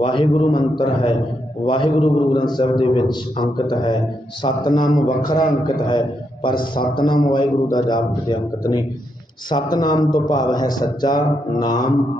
ਵਾਹਿਗੁਰੂ ਮੰਤਰ ਹੈ, ਵਾਹਿਗੁਰੂ ਗੁਰੂ ਗ੍ਰੰਥ ਸਾਹਿਬ ਦੇ ਵਿੱਚ ਅੰਕਿਤ ਹੈ। ਸਤਨਾਮ ਵੱਖਰਾ ਅੰਕਿਤ ਹੈ ਪਰ ਸਤਨਾਮ ਵਾਹਿਗੁਰੂ ਦਾ ਜਾਪ ਕਿਤੇ ਅੰਕਿਤ ਨਹੀਂ। ਸਤਨਾਮ ਤੋਂ ਭਾਵ ਹੈ ਸੱਚਾ ਨਾਮ।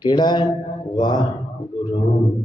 ਕਿਹੜਾ ਹੈ? ਵਾਹਿਗੁਰੂ।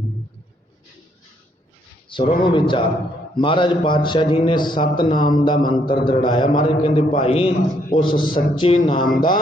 ਸਰਵ ਵਿਚਾਰ। ਮਹਾਰਾਜ ਪਾਤਸ਼ਾਹ ਜੀ ਨੇ ਸਤਨਾਮ ਦਾ ਮੰਤਰ ਦ੍ਰਿੜਾਇਆ। ਮਹਾਰਾਜ ਕਹਿੰਦੇ, ਭਾਈ, ਉਸ ਸੱਚੇ ਨਾਮ ਦਾ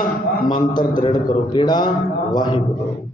ਮੰਤਰ ਦ੍ਰਿੜ ਕਰੋ। ਕਿਹੜਾ? ਵਾਹਿਗੁਰੂ।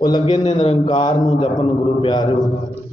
ਉਹ ਲੱਗੇ ਨੇ ਨਿਰੰਕਾਰ ਨੂੰ ਜਪਨ ਗੁਰੂ ਪਿਆਰਿਓ।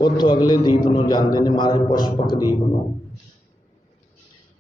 ਉੱਥੋਂ ਅਗਲੇ ਦੀਪ ਨੂੰ ਜਾਂਦੇ ਨੇ ਮਹਾਰਾਜ ਪੁਸ਼ਪਕ ਦੀਪ ਨੂੰ।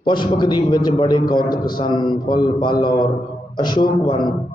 ਪੁਸ਼ਪਕਦੀਪ ਵਿੱਚ ਬੜੇ ਕੌਤਕ ਸਨ, ਫੁੱਲ, ਫਲ ਔਰ ਅਸ਼ੋਕ ਵਨ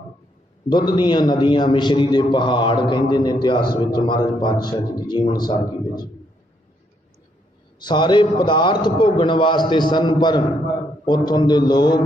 ਦੁੱਧ ਦੀਆਂ ਨਦੀਆਂ ਮਿਸ਼ਰੀ ਦੇ ਪਹਾੜ ਕਹਿੰਦੇ ਨੇ ਇਤਿਹਾਸ ਵਿੱਚ ਮਹਾਰਾਜ ਪਾਤਸ਼ਾਹ ਜੀ ਦੀ ਜੀਵਨ ਸਾਖੀ ਵਿੱਚ। ਸਾਰੇ ਪਦਾਰਥ ਭੋਗਣ ਵਾਸਤੇ ਸਨ, ਪਰ ਉਥੋਂ ਦੇ ਲੋਕ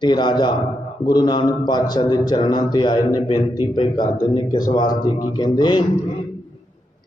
ਤੇ ਰਾਜਾ ਗੁਰੂ ਨਾਨਕ ਪਾਤਸ਼ਾਹ ਦੇ ਚਰਨਾਂ ਤੇ ਆਏ ਨੇ, ਬੇਨਤੀ ਪਈ ਕਰਦੇ ਨੇ ਕਿਸ ਵਾਸਤੇ ਕੀ ਕਹਿੰਦੇ,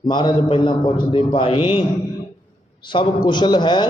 ਮਹਾਰਾਜ ਪਹਿਲਾਂ ਪੁੱਛਦੇ, ਭਾਈ, ਸਭ ਕੁਸ਼ਲ ਹੈ?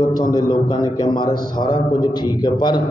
ਤੇ ਉਥੋਂ ਦੇ ਲੋਕਾਂ ਨੇ ਕਿਹਾ, ਮਹਾਰਾਜ, ਸਾਰਾ ਕੁਝ ਠੀਕ ਹੈ, ਪਰ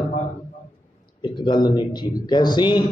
ਇੱਕ ਗੱਲ ਨਹੀਂ ਠੀਕ ਕੈਸੀ?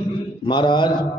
ਮਹਾਰਾਜ,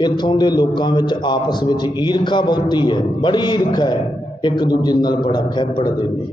ਇਥੋਂ ਦੇ ਲੋਕਾਂ ਵਿੱਚ ਆਪਸ ਵਿੱਚ ਈਰਖਾ ਬਹੁਤੀ ਹੈ, ਬੜੀ ਈਰਖਾ ਹੈ। ਇੱਕ ਦੂਜੇ ਨਾਲ ਬੜਾ ਖੈਪੜਦੇ ਨੇ।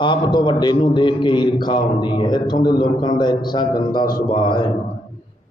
ਆਪ ਤੋਂ ਵੱਡੇ ਨੂੰ ਦੇਖ ਕੇ ਈਰਖਾ ਆਉਂਦੀ ਹੈ। ਇੱਥੋਂ ਦੇ ਲੋਕਾਂ ਦਾ ਇੱਛਾ ਗੰਦਾ ਸੁਭਾਅ ਹੈ।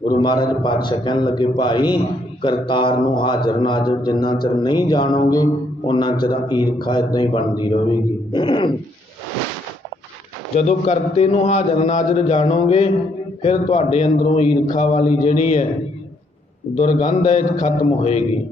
ਗੁਰੂ ਮਹਾਰਾਜ ਪਾਤਸ਼ਾਹ ਕਹਿਣ ਲੱਗੇ, ਭਾਈ, ਕਰਤਾਰ ਨੂੰ ਹਾਜ਼ਰ ਨਾਜ਼ਰ ਜਿੰਨਾ ਚਿਰ ਨਹੀਂ ਜਾਣੋਗੇ ਉਹਨਾਂ ਚਿਰ ਈਰਖਾ ਇਦਾਂ ਹੀ ਬਣਦੀ ਰਹੇਗੀ। ਜਦੋਂ ਕਰਤੇ ਨੂੰ ਹਾਜ਼ਰ ਨਾਜ਼ਰ ਜਾਣੋਗੇ, ਫਿਰ ਤੁਹਾਡੇ ਅੰਦਰੋਂ ਈਰਖਾ ਵਾਲੀ ਜਿਹੜੀ ਹੈ, ਦੁਰਗੰਧ ਹੈ, ਖਤਮ ਹੋਏਗੀ।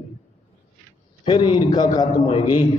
ਫਿਰ ਈਰਖਾ ਖਤਮ ਹੋਏਗੀ।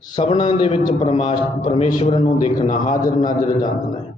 ਸਭਨਾਂ ਦੇ ਵਿੱਚ ਪਰਮਾਸ਼, ਪਰਮੇਸ਼ਵਰ ਨੂੰ ਦੇਖਣਾ, ਹਾਜ਼ਰ ਨਾਜ਼ਰ ਜਾਣਨਾ ਹੈ।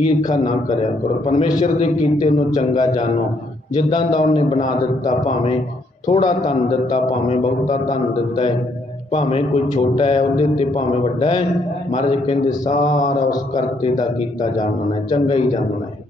ਈਰਖਾ ਨਾ ਕਰਿਆ ਕਰੋ। ਪਰਮੇਸ਼ਰ ਦੇ ਕੀਤੇ ਨੂੰ ਚੰਗਾ ਜਾਣੋ। ਜਿੱਦਾਂ ਦਾ ਉਹਨੇ ਬਣਾ ਦਿੱਤਾ, ਭਾਵੇਂ ਥੋੜਾ ਧਨ ਦਿੱਤਾ, ਭਾਵੇਂ ਬਹੁਤਾ ਧਨ ਦਿੱਤਾ ਹੈ, ਭਾਵੇਂ ਕੋਈ ਛੋਟਾ ਹੈ, ਉਹਦੇ ਤੇ ਭਾਵੇਂ ਵੱਡਾ ਹੈ, ਮਹਾਰਾਜ ਕਹਿੰਦੇ ਸਾਰਾ ਉਸ ਕਰਤੇ ਦਾ ਕੀਤਾ ਜਾਣਨਾ ਚੰਗਾ ਹੀ ਜਾਣਨਾ ਹੈ।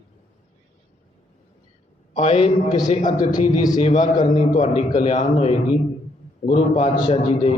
ਆਏ ਕਿਸੇ ਅਤਿਥੀ ਦੀ ਸੇਵਾ ਕਰਨੀ ਤੁਹਾਡੀ ਕਲਿਆਣ ਹੋਏਗੀ। ਗੁਰੂ ਪਾਤਸ਼ਾਹ ਜੀ ਦੇ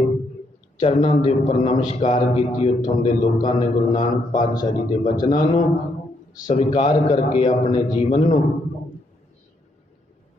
ਚਰਨਾਂ ਦੇ ਉੱਪਰ ਨਮਸਕਾਰ ਕੀਤੀ, ਉੱਥੋਂ ਦੇ ਲੋਕਾਂ ਨੇ ਗੁਰੂ ਨਾਨਕ ਪਾਤਸ਼ਾਹ ਜੀ ਦੇ ਬਚਨਾਂ ਨੂੰ ਸਵੀਕਾਰ ਕਰਕੇ ਆਪਣੇ ਜੀਵਨ ਨੂੰ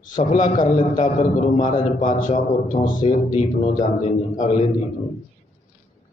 ਸਫਲਾ ਕਰ ਲਿੱਤਾ ਫਿਰ ਗੁਰੂ ਮਹਾਰਾਜ ਪਾਤਸ਼ਾਹ ਉੱਥੋਂ ਸੇਧ ਦੀਪ ਨੂੰ ਜਾਂਦੇ ਨੇ, ਅਗਲੇ ਦੀਪ ਨੂੰ।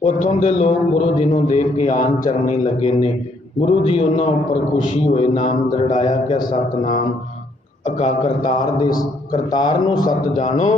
ਉੱਥੋਂ ਦੇ ਲੋਕ ਗੁਰੂ ਜੀ ਨੂੰ ਦੇਖ ਕੇ ਆਨ ਚਰਨੀ ਲੱਗੇ ਨੇ। ਗੁਰੂ ਜੀ ਉਹਨਾਂ ਉੱਪਰ ਖੁਸ਼ੀ ਹੋਏ, ਨਾਮ ਦਰੜਾਇਆ ਕਿ ਸਤਨਾਮ ਅਕਾ, ਕਰਤਾਰ ਦੇ ਕਰਤਾਰ ਨੂੰ ਸਤ ਜਾਣੋ,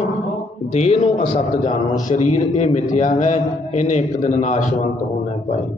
ਦੇਹ ਨੂੰ ਅਸਤ ਜਾਣੋ, ਸਰੀਰ ਇਹ ਮਿਥਿਆ ਹੈ, ਇਹਨੇ ਇੱਕ ਦਿਨ ਨਾਸ਼ਵੰਤ ਹੋਣਾ ਭਾਈ।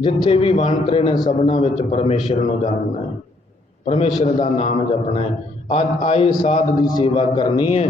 ਜਿੱਥੇ ਵੀ ਵਣਤਰੇ ਨੇ ਸਭਨਾ ਵਿੱਚ ਪਰਮੇਸ਼ਰ ਨੂੰ ਜਾਣਨਾ ਹੈ। ਪਰਮੇਸ਼ਰ ਦਾ ਨਾਮ ਜਪਣਾ ਹੈ। ਅੱਜ ਆਏ ਸਾਧ ਦੀ ਸੇਵਾ ਕਰਨੀ ਹੈ।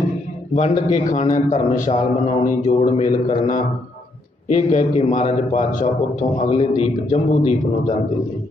ਵੰਡ ਕੇ ਖਾਣਾ ਧਰਮਸ਼ਾਲ ਬਣਾਉਣੀ ਜੋੜ ਮੇਲ ਕਰਨਾ, ਇਹ ਕਹਿ ਕੇ ਮਹਾਰਾਜ ਪਾਤਸ਼ਾਹ ਉੱਥੋਂ ਅਗਲੇ ਦੀਪ, ਜੰਬੂ ਦੀਪ ਨੂੰ ਜਾਂਦੇ ਨੇ।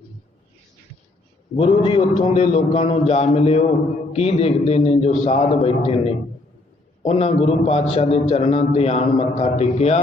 ਗੁਰੂ ਜੀ ਉੱਥੋਂ ਦੇ ਲੋਕਾਂ ਨੂੰ ਜਾ ਮਿਲਿਓ। ਕੀ ਦੇਖਦੇ ਨੇ ਜੋ ਸਾਧ ਬੈਠੇ ਨੇ? ਉਹਨਾਂ ਗੁਰੂ ਪਾਤਸ਼ਾਹ ਦੇ ਚਰਨਾਂ ਤੇ ਆਣ ਮੱਥਾ ਟੇਕਿਆ।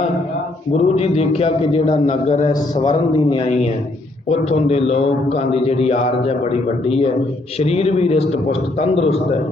ਗੁਰੂ ਜੀ ਦੇਖਿਆ ਕਿ ਜਿਹੜਾ ਨਗਰ ਹੈ ਸਵਰਨ ਦੀ ਨਿਆਈ ਹੈ। ਉੱਥੋਂ ਦੇ ਲੋਕਾਂ ਦੀ ਜਿਹੜੀ ਆਰਜ ਹੈ ਬੜੀ ਵੱਡੀ ਹੈ। ਸਰੀਰ ਵੀ ਰਿਸ਼ਟ ਪੁਸ਼ਟ ਤੰਦਰੁਸਤ ਹੈ।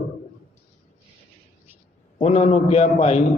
ਉਹਨਾਂ ਨੂੰ ਕਿਹਾ, ਭਾਈ,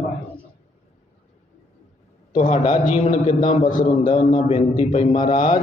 ਤੁਹਾਡਾ ਜੀਵਨ ਕਿਦਾਂ ਬਸਰ ਹੁੰਦਾ ਉਹਨਾਂ ਬੇਨਤੀ ਪਈ, ਮਹਾਰਾਜ,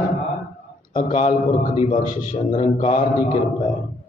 ਅਕਾਲ ਪੁਰਖ ਦੀ ਬਖਸ਼ਿਸ਼ ਹੈ, ਨਿਰੰਕਾਰ ਦੀ ਕਿਰਪਾ ਹੈ।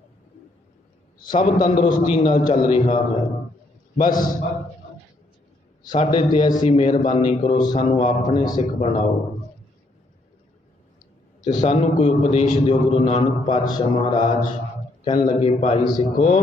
ਸਭ ਤੰਦਰੁਸਤੀ ਨਾਲ ਚੱਲ ਰਿਹਾ ਹੈ। ਬਸ, ਸਾਡੇ ਤੇ ਐਸੀ ਮਿਹਰਬਾਨੀ ਕਰੋ, ਸਾਨੂੰ ਆਪਣੇ ਸਿੱਖ ਬਣਾਓ। ਤੇ ਸਾਨੂੰ ਕੋਈ ਉਪਦੇਸ਼ ਦਿਓ ਗੁਰੂ ਨਾਨਕ ਪਾਤਸ਼ਾਹ ਮਹਾਰਾਜ। ਕਹਿਣ ਲੱਗੇ, ਭਾਈ ਸਿੱਖੋ,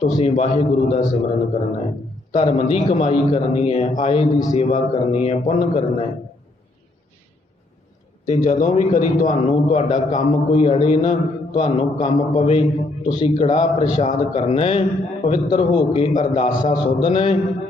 ਤੁਸੀਂ ਵਾਹਿਗੁਰੂ ਦਾ ਸਿਮਰਨ ਕਰਨਾ ਹੈ। ਧਰਮ ਦੀ ਕਮਾਈ ਕਰਨੀ ਹੈ, ਆਏ ਦੀ ਸੇਵਾ ਕਰਨੀ ਹੈ, ਪੁੰਨ ਕਰਨਾ ਹੈ। ਤੇ ਜਦੋਂ ਵੀ ਕਦੀ ਤੁਹਾਨੂੰ ਤੁਹਾਡਾ ਕੰਮ ਕੋਈ ਅੜੇ ਨਾ, ਤੁਹਾਨੂੰ ਕੰਮ ਪਵੇ, ਤੁਸੀਂ ਕੜਾ ਪ੍ਰਸ਼ਾਦ ਕਰਨਾ ਪਵਿੱਤਰ ਹੋ ਕੇ ਅਰਦਾਸਾ ਸੋਧਣਾ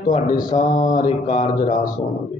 ਤੁਹਾਡੇ ਸਾਰੇ ਕਾਰਜ ਰਾਸ ਹੋਣਗੇ।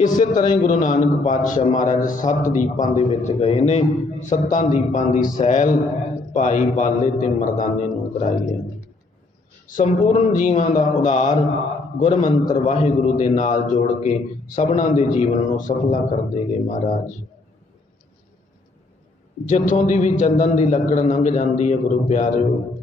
ਇਸੇ ਤਰ੍ਹਾਂ ਹੀ ਗੁਰੂ ਨਾਨਕ ਪਾਤਸ਼ਾਹ ਮਹਾਰਾਜ ਸੱਤ ਦੀਪਾਂ ਦੇ ਵਿੱਚ ਗਏ ਨੇ, ਸੱਤਾਂ ਦੀਪਾਂ ਦੀ ਸੈਲ ਭਾਈ ਬਾਲੇ ਤੇ ਮਰਦਾਨੇ ਨੂੰ ਕਰਾਈ ਹੈ। ਸੰਪੂਰਨ ਜੀਵਾਂ ਦਾ ਉਦਾਰ ਗੁਰਮੰਤਰ ਵਾਹਿਗੁਰੂ ਦੇ ਨਾਲ ਜੋੜ ਕੇ ਸਭਨਾਂ ਦੇ ਜੀਵਨ ਨੂੰ ਸਫਲਾ ਕਰਦੇ ਗਏ ਮਹਾਰਾਜ। ਜਿੱਥੋਂ ਦੀ ਵੀ ਚੰਦਨ ਦੀ ਲੱਕੜ ਲੰਘ ਜਾਂਦੀ ਹੈ ਗੁਰੂ ਪਿਆਰਿਓ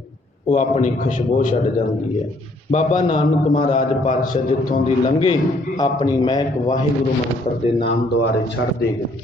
ਉਹ ਆਪਣੀ ਖੁਸ਼ਬੂ ਛੱਡ ਜਾਂਦੀ ਹੈ। ਬਾਬਾ ਨਾਨਕ ਮਹਾਰਾਜ ਪਾਤਸ਼ਾਹ ਜਿੱਥੋਂ ਦੀ ਲੰਘੇ, ਆਪਣੀ ਮਹਿਕ ਵਾਹਿਗੁਰੂ ਮੰਤਰ ਦੇ ਨਾਮ ਦੁਆਰੇ ਛੱਡ ਦੇ ਗਏ।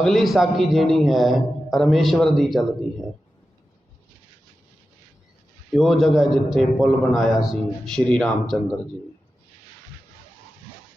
ਅਗਲੀ ਸਾਖੀ ਜਿਹੜੀ ਹੈ, ਰਮੇਸ਼ਵਰ ਦੀ ਚੱਲਦੀ ਹੈ। ਉਹ ਜਗ੍ਹਾ ਜਿੱਥੇ ਪੁਲ ਬਣਾਇਆ ਸੀ, ਸ਼੍ਰੀ ਰਾਮਚੰਦਰ ਜੀ ਨੇ।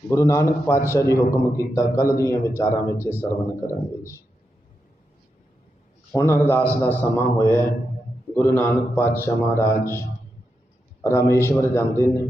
ਗੁਰੂ ਨਾਨਕ ਪਾਤਸ਼ਾਹ ਜੀ ਹੁਕਮ ਕੀਤਾ ਕੱਲ ਦੀਆਂ ਵਿਚਾਰਾਂ ਵਿੱਚ ਇਹ ਸਰਵਨ ਕਰਾਂਗੇ ਜੀ। ਹੁਣ ਅਰਦਾਸ ਦਾ ਸਮਾਂ ਹੋਇਆ ਹੈ। ਗੁਰੂ ਨਾਨਕ ਪਾਤਸ਼ਾਹ ਮਹਾਰਾਜ ਰਾਮੇਸ਼ਵਰ ਜਾਂਦੇ ਨੇ,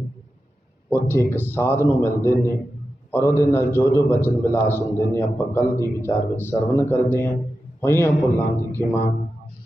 ਉੱਥੇ ਇੱਕ ਸਾਧ ਨੂੰ ਮਿਲਦੇ ਨੇ ਔਰ ਉਹਦੇ ਨਾਲ ਜੋ ਜੋ ਬਚਨ ਵਿਲਾਸ ਹੁੰਦੇ ਨੇ ਆਪਾਂ ਕੱਲ ਦੀ ਵਿਚਾਰ ਵਿੱਚ ਸਰਵਨ ਕਰਦੇ ਹਾਂ। ਹੋਈਆਂ ਭੁੱਲਾਂ ਦੀ ਖਿਮਾ,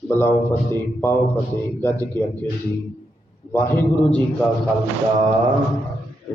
ਬਲਾਓ ਫਤਿਹ, ਪਾਓ ਫਤਿਹ, ਗੱਜ ਕੇ ਆਖਿਓ ਜੀ, ਵਾਹਿਗੁਰੂ ਜੀ ਕਾ ਖਾਲਸਾ,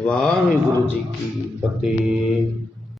ਵਾਹਿਗੁਰੂ ਜੀ ਕੀ ਫਤਿਹ।